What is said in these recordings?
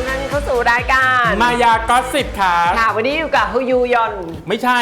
আপনার มายากอสสิบค่ะค่ะวันนี้อยู่กับฮยูยอน ไม่ใช่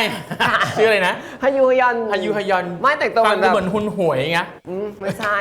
ชื่ออะไรนะฮยูยอนฮายุฮยอนไม่แต่งตัวฟังเหมือนแบบดูเหมือนหุนหวยไงอืมไม่ใช่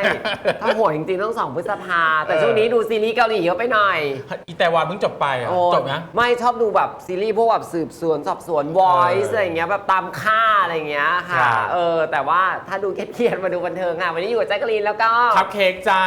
ถ้าหัวจริงๆต้องสองพฤษภา แต่ช่วงนี้ดูซีรีส์เกาหลีเยอะไปหน่อยอีแต่วาเพิ่งจบไปอะโอ้จบนะไม่ชอบดูแบบซีรีส์พวกแบบสืบสวนสอบสวน voice อะไรอย่างเงี้ยแบบตามค่าอะไรอย่างเงี้ยครัค่ะบเออแต่ว่าถ้าดูเครียดๆมาดูบันเทิงค่ะวันนี้อยู่กับแจ๊กกะลีนแล้วก็คัพเค้กจ้า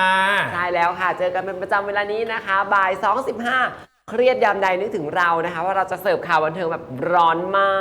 ใช่แล้วค่ะ เจอกันเป็นประจำเวลานี้นะคะบ่าย2.15 เครียดยามใดนึกถึงเรานะคะ ว่าเราจะเสิร์ฟข่าวบันเทิงแบบร้อนมา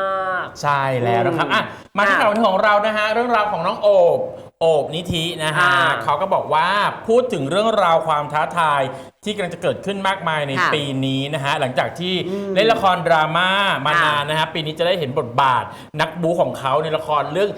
ก ใช่แล้วนะครับอะมาที่ค่ะข่าวของเรานะฮะเรื่องราวของน้องโอบโอบนิธินะฮะค่ะเขาก็บอกว่าพูดถึงเรื่องราวความท้าทายที่กำลังจะเกิดขึ้นมากมายในค่ะปีนี้นะฮะหลังจากที่อืมเล่นละครดราม่ามานานค่ะนะฮะปีนี้จะได้เห็นบทบาทนักบูของเขาในละครเรื่อง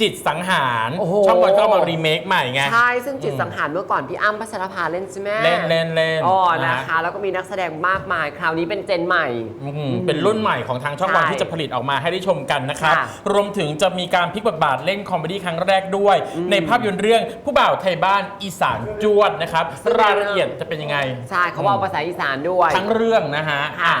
จิตสังหารโอ้โห ช่องวันก็เอามารีเมคใหม่ไง ใช่ซึ่งจิตสังหารเมื่อก่อนพี่อ้ำพัชรภาเล่นใช่ไหมเล่นเล่นเล่นอ๋อฮนะคะ แล้วก็มีนักแสดงมากมาย คราวนี้เป็นเจนใหม่ อืมเป็นรุ่นใหม่ของทางช่องวันใช่ที่จะผลิตออกมาให้ได้ชมกันนะครับ ค่ะรวมถึงจะมีการพลิกบทบาทเล่นคอมเมดี้ครั้งแรกด้วย ในภาพยนตร์เรื่องผู้บ่าวไทยบ้านอีสานจวดนะครับรายละเอียดจะเป็นยังไงใช่เขาว่าภาษาอีสานด้วย ทั้งเรื่องนะฮะค่ะอ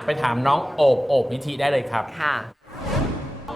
ะ ไปถามน้องโอบโอบนิธิได้เลยครับ ค่ะ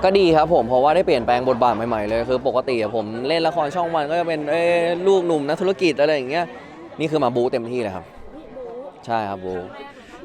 ก็ดีครับผมเพราะว่าได้เปลี่ยนแปลงบทบาทใหม่ๆเลยคือปกติผมเล่นละครช่องวันก็จะเป็นเอ้ยลูกหนุ่มนักธุรกิจอะไรอย่างเงี้ยนี่คือมาบูเต็มที่เลยครับ ใช่ครับบู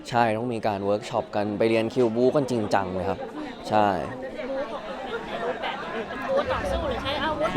ใช่ต้องมีการเวิร์กช็อปกันไปเรียนคิวบูกันจริงจังเลยครับ ใช่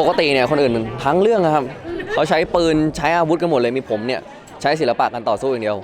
ปกติเนี่ยคนอื่นทั้งเรื่องนะครับ เขาใช้ปืนใช้อาวุธกันหมดเลยมีผมเนี่ยใช้ศิลปะการต่อสู้อย่างเดียว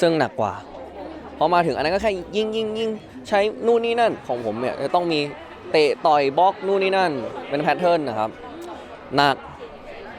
ซึ่งหนักกว่าพอมาถึงอันนั้นก็แค่ยิงยิงยิงใช้นู่นนี่นั่นของผมเนี่ยจะต้องมี เตะต่อยบล็อกนู่นนี่นั่น เป็นแพทเทิร์นนะครับหนัก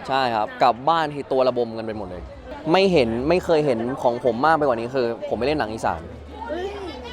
ใช่ครับ กลับบ้านที่ตัวระบมกันไปหมดเลย ไม่เห็นไม่เคยเห็นของผมมากไปกว่านี้คือ ผมไม่เล่นหนังอีสานเอ้ยเออยังไง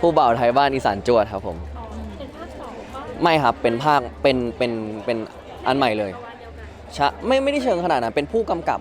ผู้บ่าวไทยบ้านอีสานจวดครับผมอ๋อเป็นภาคสองป่ะไม่ครับเป็นภาคเป็นเป็นเป็นอันใหม่เลยวันเดียวกันใช่ไม่ไม่ได้เชิงขนาดนั้นเป็นผู้กำกับ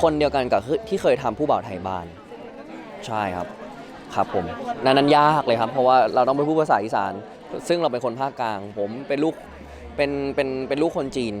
คนเดียวกันกับที่เคยทำผู้บ่าวไทยบ้าน ใช่ครับ ครับผมนั้นนั้นยากเลยครับ เพราะว่าเราต้องไปพูดภาษาอีสาน ซึ่งเราเป็นคนภาคกลาง ผมเป็นลูกเป็นเป็นเป็นลูกคนจีน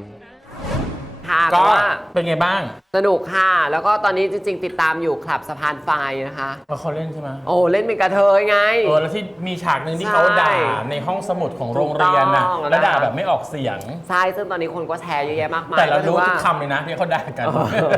ค่ะก็แต่ว่าเป็นไงบ้างสนุกค่ะ แล้วก็ตอนนี้จริง ๆ ติดตามอยู่คลับสะพานไฟนะคะ ว่าเขาเล่นใช่ไหมโอ้เล่นเป็นกระเทยไง เออแล้วที่มีฉากหนึ่งที่ใช่เขาด่าในห้องสมุดของโรงเรียนนะถูกต้อง แล้วด่านะคะแบบไม่ออกเสียง ใช่ซึ่งตอนนี้คนก็แชร์เยอะแยะมากมายแต่เราก็ถืรู้อว่า ทุกคำเลยนะที่เขาด่ากันเออ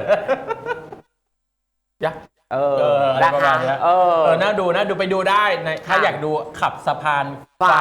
ยะ เอเออออะไรประมาณเนี้ยเออ เออน่าดูนะดูไปดูได้ในถ้าค่ะอยากดูขับสะพานไฟไฟ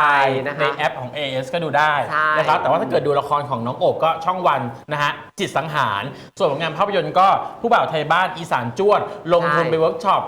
นะคะในแอปของ AS ก็ดูได้ใช่นะครับแต่ว่าถ้าเกิดดูละครของน้องโอบก็ช่องวันนะฮะจิตสังหาร ส่วนของงานภาพยนตร์ก็ผู้บ่าวไทยบ้านอีสานจวด ลงทุนไปเวิร์กช็อป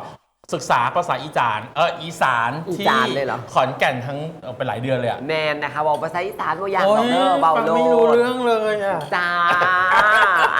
ศึกษาภาษาอีสานเอออีสานอีที่สานเลยเหรอ ขอนแก่นทั้งเออเป็นหลายเดือนเลยอะแมนนะคะบอกภาษาอีสานว่าอย่างโอ้บอกเออเบาฟังโลไม่รู้ด เรื่องเลยอะจ้า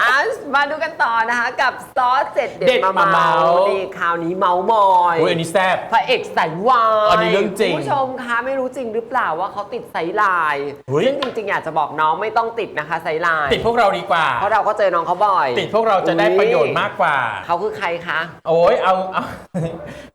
อะมาดูกันต่อนะคะ กับซอสเจ็ดเด็เด็ดดมามาเมาเมา นี่คราวนี้เมามอยโอ้ยอันนี้แซ่บ พระเอกสายวายอันนี้เรื่องจริงคุณผู้ชมคะไม่รู้จริงหรือเปล่าว่าเขาติดไซส์ไลน์เฮ้ย ซึ่งจริงๆอยากจะบอกน้องไม่ต้องติดนะคะไซส์ไลน์ติดพวกเราดีกว่า เพราะเราก็เจอน้องเขาบ่อยติดพวกเราจะได้ประโยชน์มากกว่า เขาคือใครคะ โอ้ยเอาเอา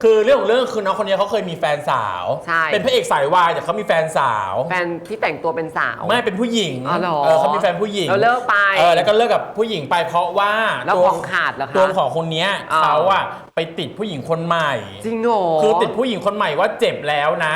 คือเรื่องของเรื่องคือน้องคนนี้เขาเคยมีแฟนสาว ใช่ เป็นพระเอกสายวายแต่เขามีแฟนสาว แฟนที่แต่งตัวเป็นสาว ไม่เป็นผู้หญิงอ๋อเหรอเออเขามีแฟนผู้หญิงแล้วเลิกไปเออแล้วก็เลิกกับผู้หญิงไปเพราะว่าแล้วตัวของขาดเหรอคะตัวของคนเนี้ยอ๋อ เขาอะไปติดผู้หญิงคนใหม่ จริงเหรอ คือติดผู้หญิงคนใหม่ว่าเจ็บแล้วนะ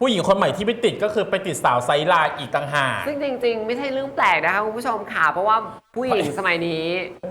ผู้หญิงคนใหม่ที่ไปติดก็คือไปติดสาวไซลาอีกต่างหาก ซึ่งจริงๆ ไม่ใช่เรื่องแปลกนะคะคุณผู้ชมค่ะ เพราะว่าผู้หญิงสมัยนี้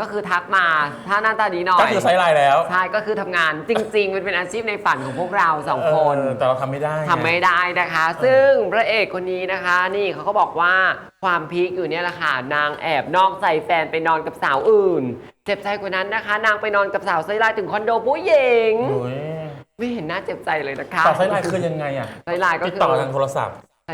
ก็คือทักมาถ้าหน้าตาดีหน่อยก็คือไซลาแล้ว ใช่ก็คือทำงานจริงๆมันเป็นอาชีพในฝันของพวกเราสองคน เออแต่เราทำไม่ได้ง ทำไม่ได้นะคะ ซึ่งพระเอกคนนี้นะคะ นี่เขาก็บอกว่าความพีคอยู่เนี่ยแหละค่ะ นางแอบนอกใจแฟนไปนอนกับสาวอื่น เจ็บใจกว่านั้นนะคะ นางไปนอนกับสาวไซไลน์ถึงคอนโดผู้หญิง โอ้ย ไม่เห็นหน้าเจ็บใจเลยนะคะสาวไซลาคือยังไงอะไซไลน์ก็ติดคือ ต่อทางโทรศัพท์ ไซ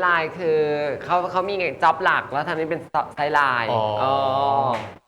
ไลน์คือเขาเขามีจ็อบหลักแล้วทำนี้เป็นไซไลน์อ๋ออ๋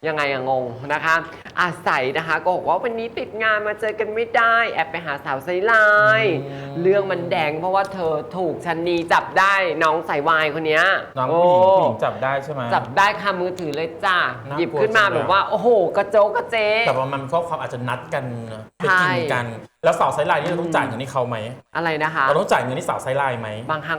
ยังไงอะงงนะคะ อาศัยนะคะก็บอกว่าวันนี้ติดงานมาเจอกันไม่ได้ แอบไปหาสาวไซไลน์เรื่องมันแดงเพราะว่าเธอถูกชันนีจับได้น้องสายวายคนเนี้ยน้องผู้หญิงโอ้ผู้หญิงจับได้ใช่ไหม จับได้คามือถือเลยจ้าน่ากลัวหยิบขึ้นมาจังเลย แบบว่า โอ้โห กระโจกกระเจ แต่ว่ามันก็ความอาจจะนัดกันนะไปใช่กินกัน แล้วสาวไซไลน์นี่เราต้องจ่ายเงินให้เขาไหมอะไรนะคะ เราต้องจ่ายเงินให้สาวไซไลน์ไหม บางครั้ง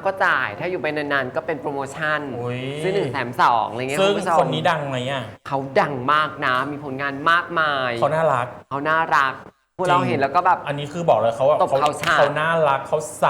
ก็จ่าย ถ้าอยู่ไปนานๆ ก็เป็นโปรโมชั่น โอ้ย ซื้อหนึ่งแถมสองอะไรเงี้ยซึ่งณผู้ชมคนนี้ดังไหมอะเขาดังมากนะ มีผลงานมากมายเขาน่ารัก เขาน่ารัก พวกเราเห็นแล้วก็แบบ อันนี้คือบอกเลยเขาว่าตบเขาฉาดเขาน่ารักเขาใส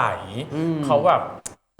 อืม เขาแบบ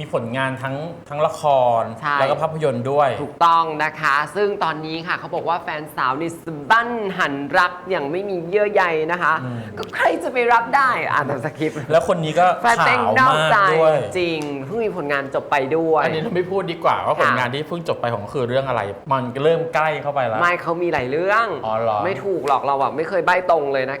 มีผลงานทั้งทั้งละคร ใช่ แล้วก็ภาพยนตร์ด้วย ถูกต้องนะคะ ซึ่งตอนนี้ค่ะเขาบอกว่าแฟนสาวนี่สะบั้นหันรักอย่างไม่มีเยื่อใยนะคะ อืม ก็ใครจะไปรับได้อ่านตามสคริปต์แล้วคนนี้ก็แฟนเต็งขาวนอกมากใจด้วย จริงเพิ่งมีผลงานจบไปด้วย อันนี้เราไม่พูดดีกว่าว่าผลงานที่เพิ่งจบไปของเขาคือเรื่องอะไร มันเริ่มใกล้เข้าไปแล้ว ไม่เขามีหลายเรื่อง อ๋อเหรอ ไม่ถูกหรอกเราแบบไม่เคยใบ้ตรงเลยนะ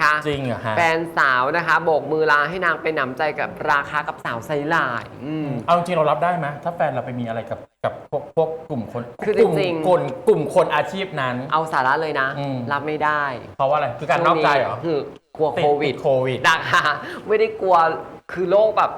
คะ จริงเหรอฮะแฟนสาวนะคะโบกมือลาให้นางไปหนำใจกับราคากับสาวไซลายอืม เอาจริงๆเรารับได้ไหมถ้าแฟนเราไปมีอะไรกับกับพวกพวกกลุ่มคนคือกลุ่มจริงๆคนกลุ่มคนอาชีพนั้น เอาสาระเลยนะ อืม รับไม่ได้เพราะว่าอะไรคือการนอกใจเหรอคือกลัวติดโควิด ติโควิด นะคะไม่ได้กลัวคือโรคแบบ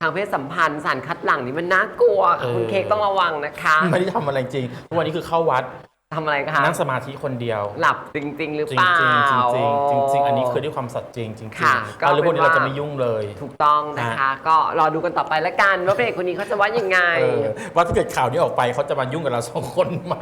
ทางเพศสัมพันธ์สารคัดหลั่งนี่มันน่ากลัวค่ะเออคุณเค้กต้องระวังนะคะ ไม่ได้ทำอะไรจริงทุกวันนี้คือเข้าวัด ทำอะไรคะนั่งสมาธิคนเดียว หลับจริง ๆ หรือจริเปงล่า จริงจริงจริงจริงๆอันนี้คือด้วยความสัตย์จริงจริงค่ะๆก็เอาเรื่องพวกนี้เป็นว่าเราจะไม่ยุ่งเลยถูกต้องนะคะ ก็รอดูกันต่อไปละกันว่าพระเอกคนนี้เขาจะว่ายังไง เออว่าถ้าเกิดข่าวนี้ออกไปเขาจะมายุ่งกับเราสองคนไหม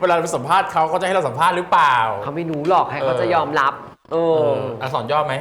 เวลาเราไปสัมภาษณ์เขาเขาจะให้เราสัมภาษณ์หรือเปล่า เขาไม่รู้หรอกใครเขาเออจะยอมรับ เอเออออักษรย่อไหม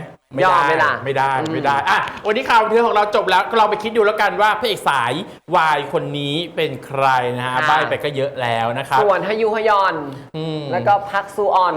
ย่อไหมล่ะไม่ได้อืมไม่ได้อะวันนี้ข่าวบันเทืองของเราจบแล้วก็เราไปคิดดูแล้วกันว่าพระเอกสายวายคนนี้เป็นใครนะฮะใบไปก็เยอะแล้วนะครับส่วนฮยุฮยอนอืมแล้วก็พักซูออน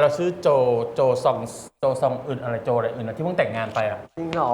เราชื่อโจโจซองโจซองอื่นอะไรโจอะไรอื่นนะที่เพิ่งแต่งงานไปอะจริงเหรอ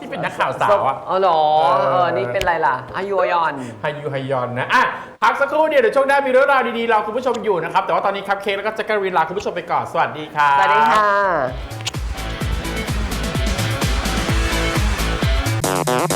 ที่เป็นนักข่าวสาวอะอ๋อเหรอเออเออนี่เป็นอะไรล่ะฮยุฮยอนฮายูฮยอนนะอะพักสักครู่เดียวเดี๋ยวช่วงหน้ามีเรื่องราวดีๆรอคุณผู้ชมอยู่นะครับแต่ว่าตอนนี้ครับเค้กแล้วก็แจ็คเกอรีนลาคุณผู้ชมไปก่อนสวัสดีครับสวัสดีค่ะ Thank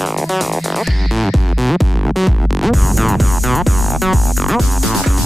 you.